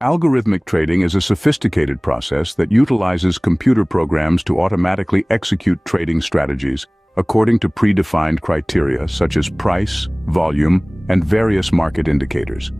Algorithmic trading is a sophisticated process that utilizes computer programs to automatically execute trading strategies according to predefined criteria such as price, volume, and various market indicators.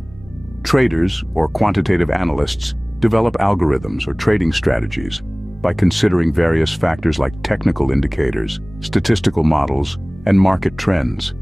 Traders, or quantitative analysts, develop algorithms or trading strategies by considering various factors like technical indicators, statistical models, and market trends.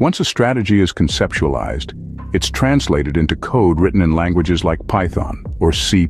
Once a strategy is conceptualized, it's translated into code written in languages like Python or C++,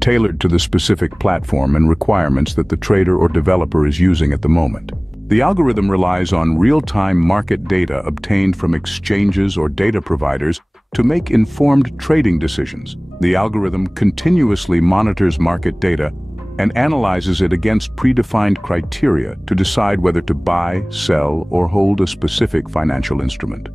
tailored to the specific platform and requirements that the trader or developer is using at the moment. The algorithm relies on real-time market data obtained from exchanges or data providers to make informed trading decisions. The algorithm continuously monitors market data and analyzes it against predefined criteria to decide whether to buy, sell, or hold a specific financial instrument.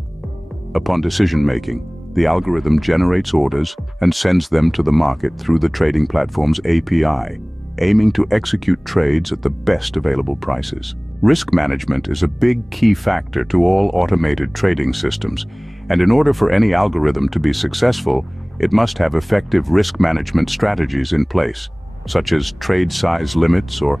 Upon decision-making, the algorithm generates orders and sends them to the market through the trading platform's API, aiming to execute trades at the best available prices. Risk management is a big key factor to all automated trading systems, and in order for any algorithm to be successful, it must have effective risk management strategies in place, such as trade size limits or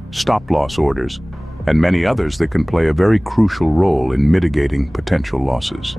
stop-loss orders, and many others that can play a very crucial role in mitigating potential losses.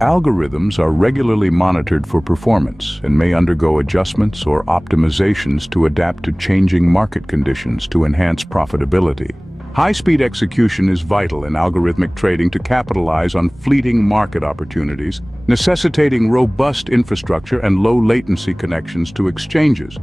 Algorithms are regularly monitored for performance and may undergo adjustments or optimizations to adapt to changing market conditions to enhance profitability. High-speed execution is vital in algorithmic trading to capitalize on fleeting market opportunities, necessitating robust infrastructure and low-latency connections to exchanges.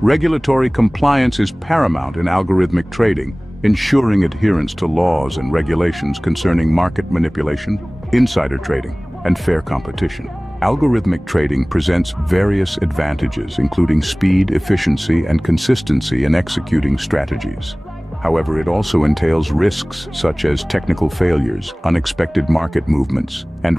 Regulatory compliance is paramount in algorithmic trading, ensuring adherence to laws and regulations concerning market manipulation, insider trading, and fair competition. Algorithmic trading presents various advantages, including speed, efficiency, and consistency in executing strategies. However, it also entails risks such as technical failures, unexpected market movements, and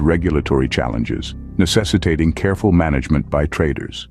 regulatory challenges, necessitating careful management by traders.